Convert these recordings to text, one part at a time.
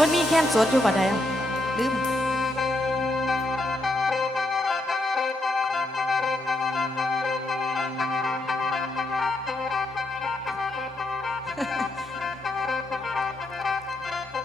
มันมีแค้นสดอยู่บ่ได้อะลืม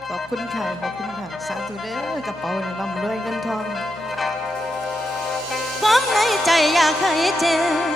ขอบคุณค่ะ ขอบคุณค่ะ สาธุเด้อกระเป๋าเนี่ยร่ำรวยเงินทองความในใจอยากให้เจออ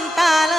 ำตาไหล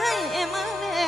ให้มาแม่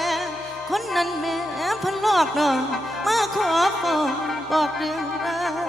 คนนั้นแม่พันหลอกน้องมาขอฟองบอกเรื่องราว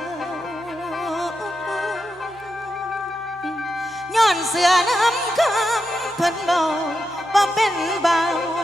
ย้อนเสือน้ำคำเพิ่นบอกว่าเป็นเบา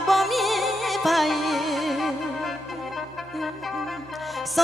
บ่มีไปโส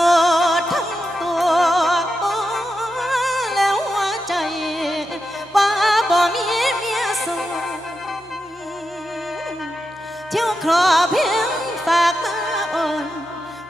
ครอเพียงฝากมาอ่อน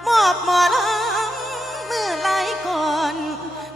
มอบหมอลำเมื่อไหลก่อน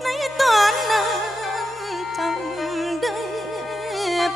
ในตอนนั้นจำได้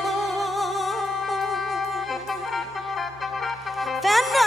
บ่แฟนใน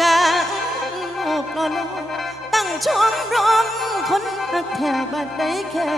กันลูกลอๆตั้งชมรมคนรักแท้บัดได้แค่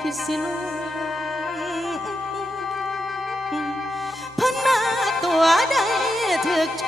คิดสิลูก ถึกใจ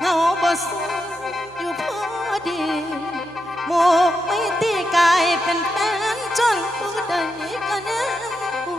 เงาบ่สนอยู่พอดีโมกไม่ตีกายเป็นแฟนจนผู้ใดก็น้ำปู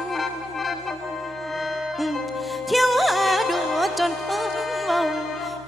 เที่ยวหาดูจนเพิ่งเมา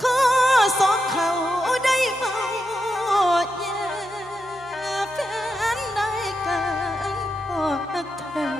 ขอสอกเขาได้เมาแย่แฟนได้กันพอกแทน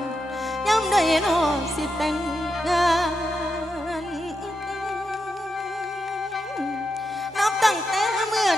ย้ำได้นอสิแต่งงาน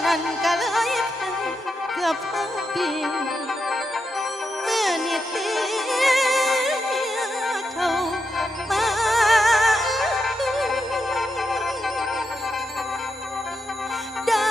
นั้นก็เลยผ่านเกือบห้าปีเมื่อนิตีเขามาดา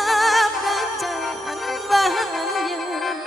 บราจันวานยืน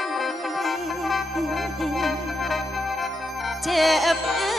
เจ็บ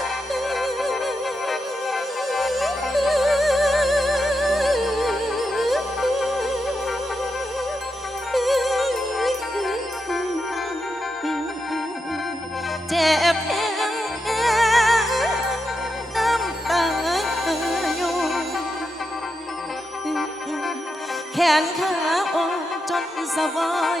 สบาย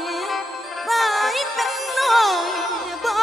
กลายเป็นน้อยบอ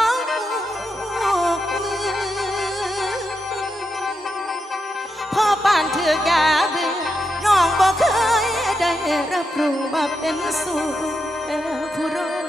กมือพ่อป่านเถือกยาเบื่อน้องบอกเคยได้รับรู้ว่าเป็นสู่ผู้รอง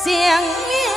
เสียงเมีย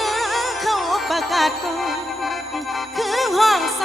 เขาประกาศก่อนคือห้องใส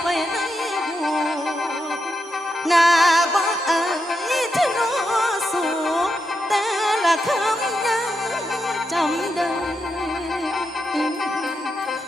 ไว้ในหูหน้าบ้าอ คำยังจำได้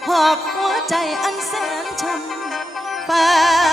หอบหัวใจอันแสนช้ำฝา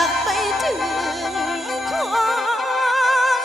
กไปถึงคน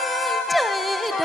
ใจด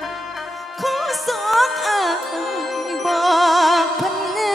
ำขอสอกอายบอกเพันแน่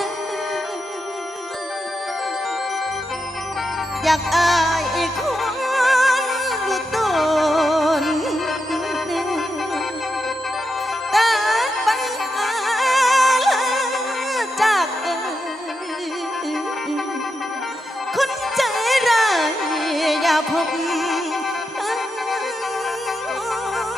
อยากอาย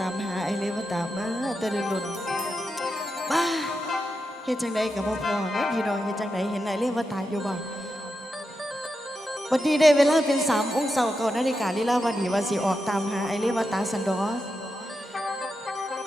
ตามหาไอเลวตามมาแต่เดินหล่นบ้าเฮ็ดจังไดกับพ่อพ่อนะพี่น้องเฮ็ดจังไดเห็นไอเลวตาอยู่บ่วันนี้ได้เวลาเป็นสามองค์เสาเก่านาฬิกาลีลาวดีว่าสิออกตามหาไอเลวตาสันดอ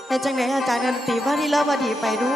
เฮ็ดจังไดอาจารย์ดนตีว่าลีลาวดีไปดู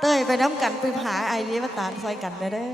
เต้ยไปน้ำกันไปหาไอเลวตาซอยกันเด้อเด้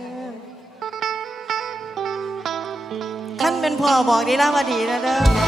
ท่านเป็นพ่อบอกลีลาวดีนะเด้อ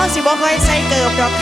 เราสิบ่ค่อยใส่เกิบดอก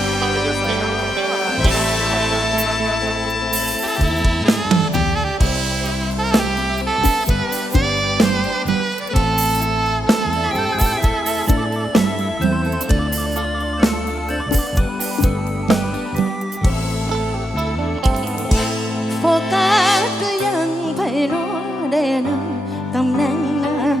ตำแหน่งนั้น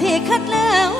ที่คัดแล้ว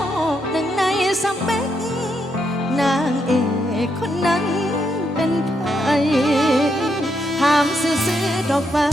สเปกนางเอกคนนั้นเป็นใครถามซื้อซื้อดอกฟ้า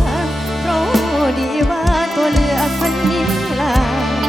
เพราะดีว่าตัวเลือกคนนี้ลาย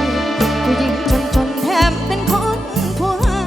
ผู้หญิงจนจนแถมเป็นคนผู้ให้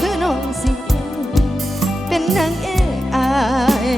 คือน้องสิ เป็นนางเอกอาย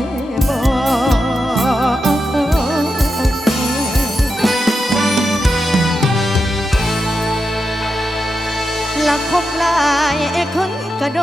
ลายอกคนกระโด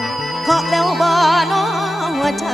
ดเคาะแล้วบ่อนอหัวใจ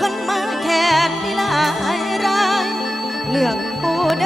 คนมาแขนนี่หลายรายเลือกผู้ใด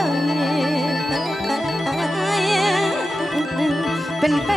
เป็นแฟ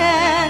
น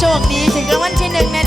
โชคดีถึงรางวัลที่หนึ่งนะ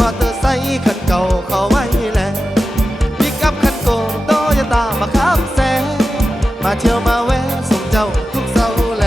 มอเตอร์ไซค์คันเก่าเขาไว้แล้วปิกับคันโกงโตโยตามาข้ามแสนมาเที่ยวมาแวะส่งเจ้าทุกเสาร์แล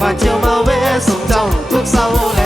มาเที่ยวมาแวะส่งเจ้าทุกเสาร์แล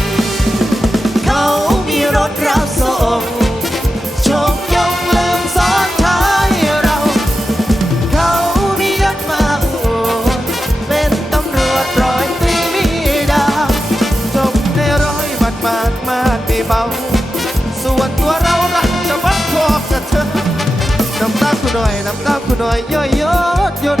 น่อยนำตาคุณน่อยย่อยยอดยน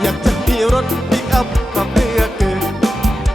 อยากจะมีรถปิกอัพมาเพื่อเกิน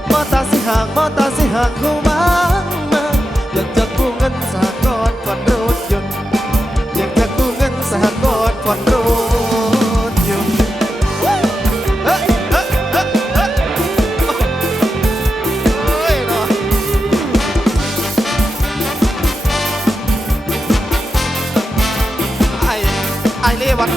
มอตาสิหางมอตาสิหางเข้ามา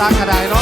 รักกระไดเนาะ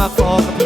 uma coca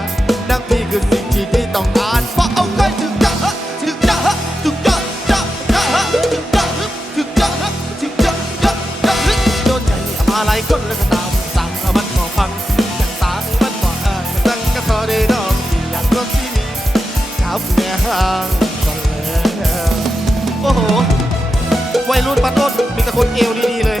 มีแต่คนเอวดีๆเลย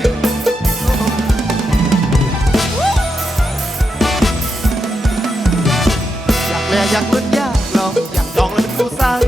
อยากแลอยากลุ้นอยากลอง อยากลองแล้วเป็นผู้สร้าง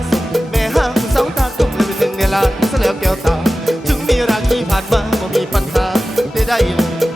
แม่ห้างสาวตาตุ้มเลยเป็นหนึ่งในล้านเสลียวแก้วตา ถึงมีรักที่ผ่านมาบ่มีปัญหาได้ได้เลย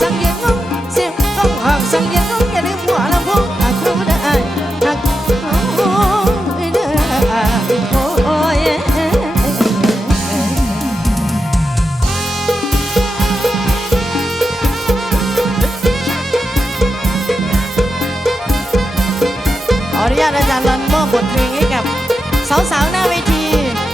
想淹。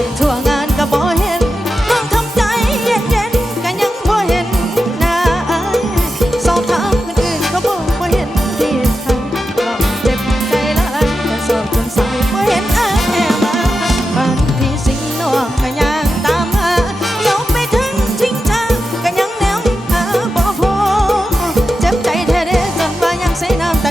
to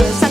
los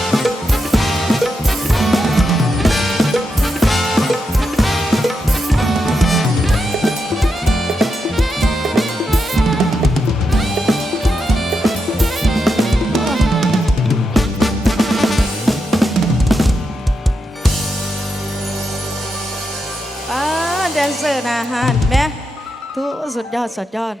done.